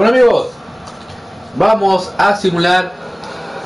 Bueno amigos, vamos a simular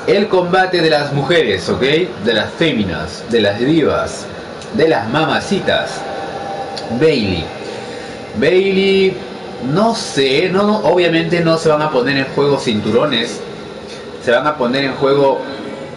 el combate de las mujeres, ¿ok? De las féminas, de las divas, de las mamacitas. Bailey. Bailey, no sé, no, obviamente no se van a poner en juego cinturones, se van a poner en juego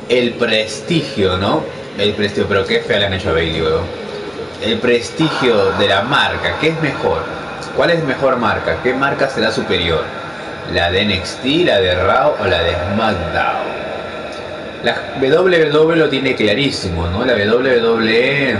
el prestigio, ¿no? El prestigio, pero qué fea le han hecho a Bailey, weón. El prestigio de la marca, ¿qué es mejor? ¿Cuál es mejor marca? ¿Qué marca será superior? ¿La de NXT, la de Raw o la de SmackDown? La WWE lo tiene clarísimo, ¿no? La WWE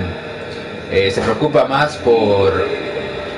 eh, se preocupa más por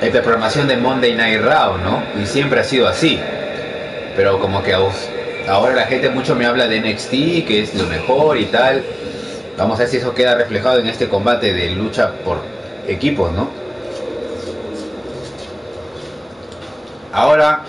la programación de Monday Night Raw, ¿no? Y siempre ha sido así. Pero como que ahora la gente mucho me habla de NXT, que es lo mejor y tal. Vamos a ver si eso queda reflejado en este combate de lucha por equipos, ¿no? Ahora,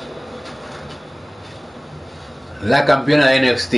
la campeona de NXT,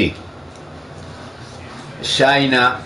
Shaina,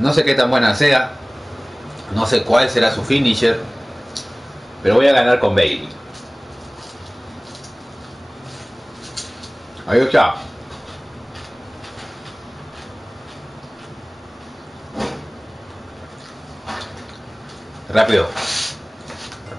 no sé qué tan buena sea, no sé cuál será su finisher, pero voy a ganar con Bailey. Ahí está. Rápido.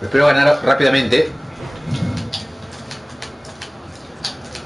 Espero ganar rápidamente.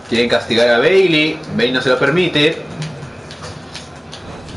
Quieren castigar a Bailey. Bailey no se lo permite.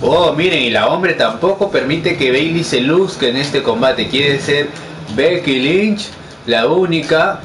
Oh, miren, y la hombre tampoco permite que Bailey se luzca en este combate. Quiere ser Becky Lynch, la única.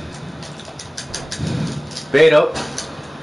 Pero,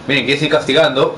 miren, quiere seguir castigando.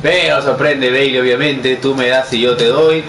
Pero sorprende Bailey, obviamente. Tú me das y yo te doy.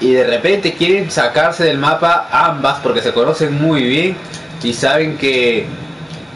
Y de repente quieren sacarse del mapa ambas porque se conocen muy bien y saben que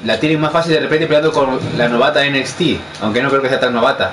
la tienen más fácil de repente peleando con la novata NXT, aunque no creo que sea tan novata.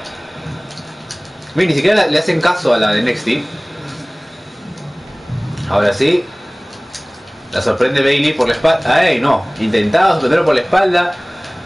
Miren, ni siquiera le hacen caso a la de NXT. Ahora sí. La sorprende Bailey por la espalda. ¡Ay, no! Intentaba sorprenderlo por la espalda.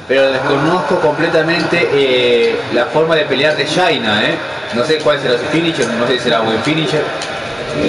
Pero desconozco completamente eh, la forma de pelear de Shaina, ¿eh? No sé cuál será su finisher, no sé si será buen finisher.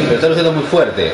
Pero está luciendo muy fuerte.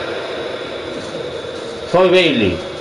Soy Bailey.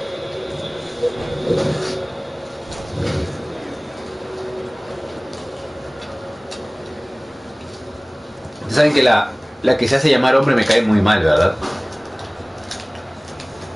Saben que la, la que se hace llamar hombre me cae muy mal, ¿verdad?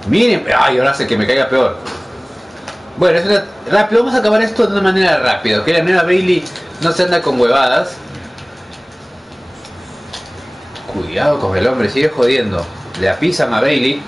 Miren, ay, ahora sé que me caiga peor. Bueno, rápido, vamos a acabar esto de una manera rápida, ¿ok? La nueva Bailey no se anda con huevadas. Cuidado con el hombre, sigue jodiendo. Le apisan a Bailey.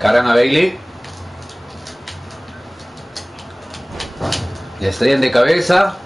Cargan a Bailey. Le de cabeza.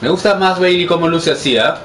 Me gusta más Bailey como luce así, ¿ah?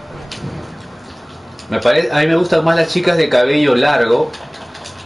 Me parece, a mí me gustan más las chicas de cabello largo,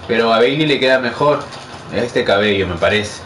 pero a Bailey le queda mejor este cabello, me parece.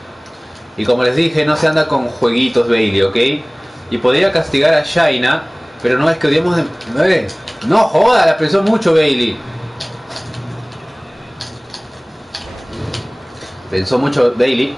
Y como les dije, no se anda con jueguitos Bailey, ¿ok? Y podría castigar a Shaina, pero no es que odiemos de... No, joda, la pensó mucho Bailey. Pensó mucho Bailey.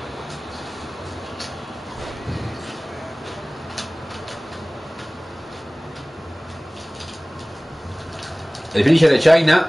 El finisher de China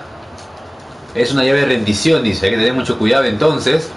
es una llave de rendición, dice. Hay que tener mucho cuidado entonces.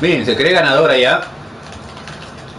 Miren, se cree ganadora ya.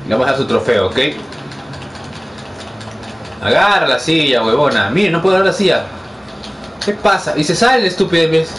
Le vamos a dar su trofeo, ¿ok? Agarra la silla, huevona. Miren, no puedo agarrar la silla. ¿Qué pasa? Y se sale estúpido ¿ves?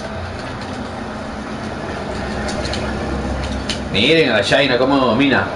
Miren a la China cómo domina.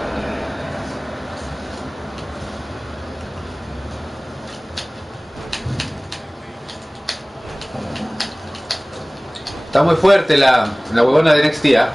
Está muy fuerte la, la huevona de NXT. ¿ah?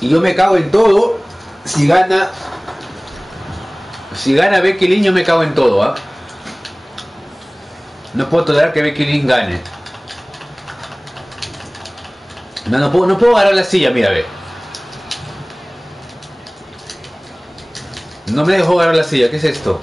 Y yo me cago en todo. Si gana. Si gana Becky Lynch, yo me cago en todo. ¿ah? No puedo tolerar que Becky Lynch gane. No, no puedo, no puedo agarrar la silla, mira, ve. No me dejó agarrar la silla, ¿qué es esto?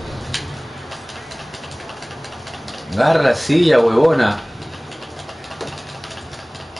Agarra la silla, huevona.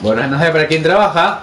Bueno, no sé para quién trabaja.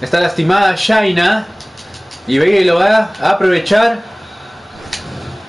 Está lastimada Shaina. Y ve lo va a aprovechar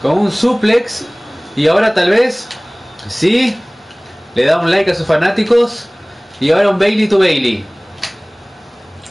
con un suplex. Y ahora tal vez, sí, le da un like a sus fanáticos. Y ahora un Bailey to Bailey.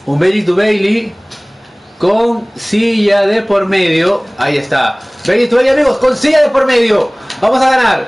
Un Bailey to Bailey con silla de por medio. Ahí está. Bailey to Bailey amigos, con silla de por medio. Vamos a ganar.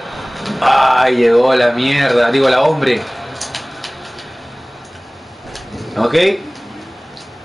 Ay, llegó la mierda. Digo la hombre. Ok.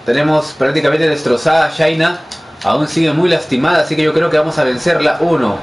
Tenemos prácticamente destrozada Shaina. Aún sigue muy lastimada, así que yo creo que vamos a vencerla. Uno.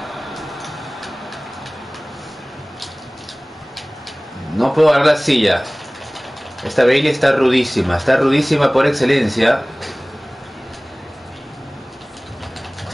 No puedo agarrar la silla. Esta Bailey está rudísima. Está rudísima por excelencia.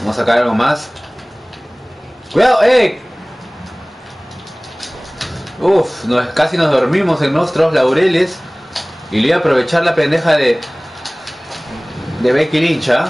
Vamos a sacar algo más. ¡Cuidado! ¡Eh! Uf, casi nos dormimos en nuestros laureles. Y le voy a aprovechar la pendeja de. de Becky Lynch, ¿ah?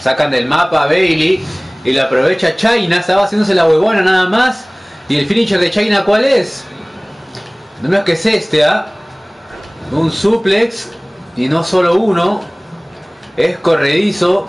Sacan del mapa a Bailey. Y la aprovecha China. Estaba haciéndose la huevona nada más. Y el finisher de China, ¿cuál es? No es que es este, ¿ah? Un suplex. Y no solo uno. Es corredizo.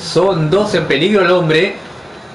Son dos en peligro el hombre.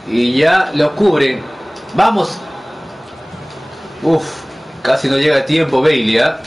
Y ya lo cubren. Vamos. Uf. Casi no llega a tiempo Bailey, ¿ah?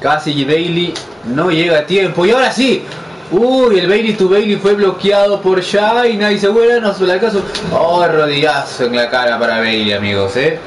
Casi Bailey no llega a tiempo. Y ahora sí. Uy, el Bailey to Bailey fue bloqueado por Shaina y se vuela, no se caso. Oh, rodillazo en la cara para Bailey, amigos, eh.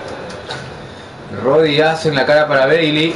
Rodillazo en la cara para Bailey.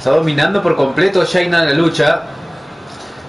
Está dominando por completo Shaina la lucha.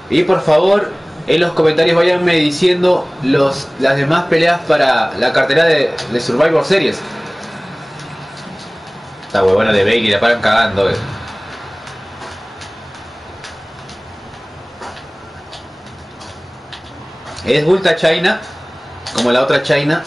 Y por favor, en los comentarios vayanme diciendo los, las demás peleas para la cartera de, Survivor Series. Esta huevona de Bailey la paran cagando. Eh. Es Vulta China, como la otra China.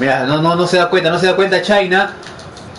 Mira, no, no, no se da cuenta, no se da cuenta China.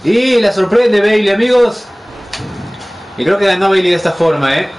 Y la sorprende Bailey, amigos. Y creo que ganó Bailey de esta forma, ¿eh?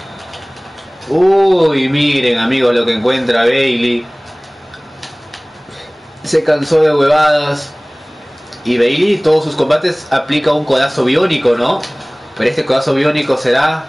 Uy, miren, amigos, lo que encuentra Bailey. Se cansó de huevadas. Y Bailey, todos sus combates aplica un codazo biónico, ¿no? Pero este codazo biónico será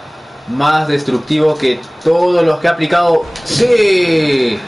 más destructivo que todos los que ha aplicado. ¡Sí!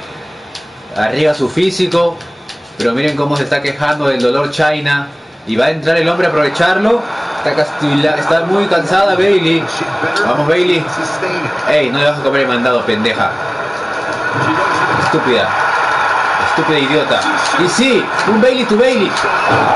Arriba su físico. Pero miren cómo se está quejando del dolor China. Y va a entrar el hombre a aprovecharlo. Está, está muy cansada Bailey. Vamos Bailey. Ey, no le vas a comer el mandado, pendeja. Estúpida. Estúpida idiota. Y sí, un Bailey to Bailey.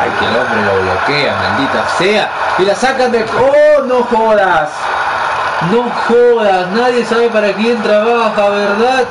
Ay, que el hombre lo bloquea, maldita sea. Y la sacan de... ¡Oh, no jodas! No jodas, nadie sabe para quién trabaja, ¿verdad?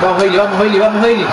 Vamos Bailey, vamos Bailey, vamos Bailey.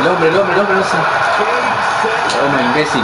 El hombre, el hombre, el hombre no sé. Oh, imbécil.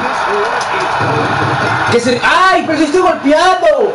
¿Qué se... ¡Ay! ¡Pero si estoy golpeando!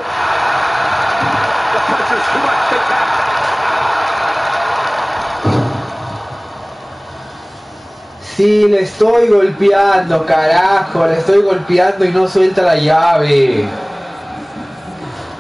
Sí, le estoy golpeando, carajo, le estoy golpeando y no suelta la llave.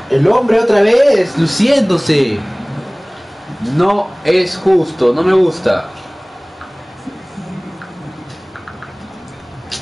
El hombre otra vez, luciéndose. No es justo, no me gusta.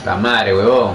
La madre, huevón.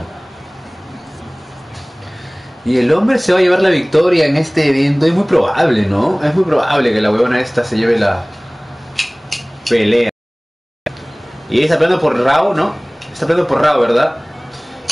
Y el hombre se va a llevar la victoria en este evento. Es muy probable, ¿no? Es muy probable que la huevona esta se lleve la pelea. Y está peleando por Rao, ¿no? Está peleando por Rao, ¿verdad?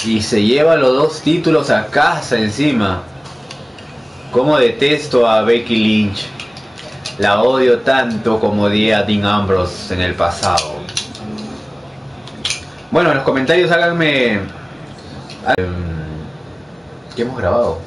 Y se lleva los dos títulos a casa encima. Como detesto a Becky Lynch. La odio tanto como di a Dean Ambrose en el pasado. Bueno, en los comentarios háganme... ¿Qué hemos grabado?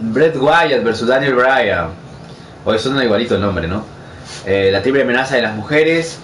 Brett Wyatt versus Daniel Bryan. Hoy suena igualito el nombre, ¿no? Eh, la triple amenaza de las mujeres.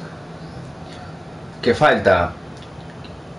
¿Qué falta?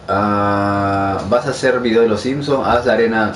Ah, ¿Vas a hacer video de los Simpsons? Haz la arena.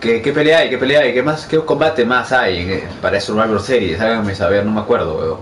¿Qué, pelea hay? ¿Qué pelea hay? ¿Qué más? ¿Qué combate más hay eh, para Survivor Series? Háganme saber, no me acuerdo.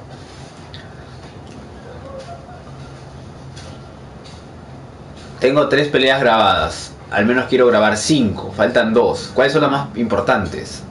Tengo tres peleas grabadas. Al menos quiero grabar 5, faltan 2. ¿Cuáles son las más importantes?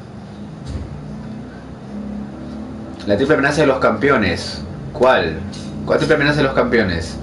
La triple amenaza de los campeones. ¿Cuál? ¿Cuál triple amenaza de los campeones?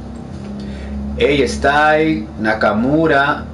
Ey Style, Nakamura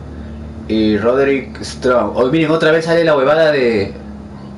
y Roderick Strong. Hoy miren, otra vez sale la huevada de,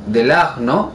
de lag, ¿no?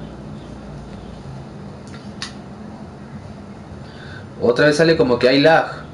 Otra vez sale como que hay lag.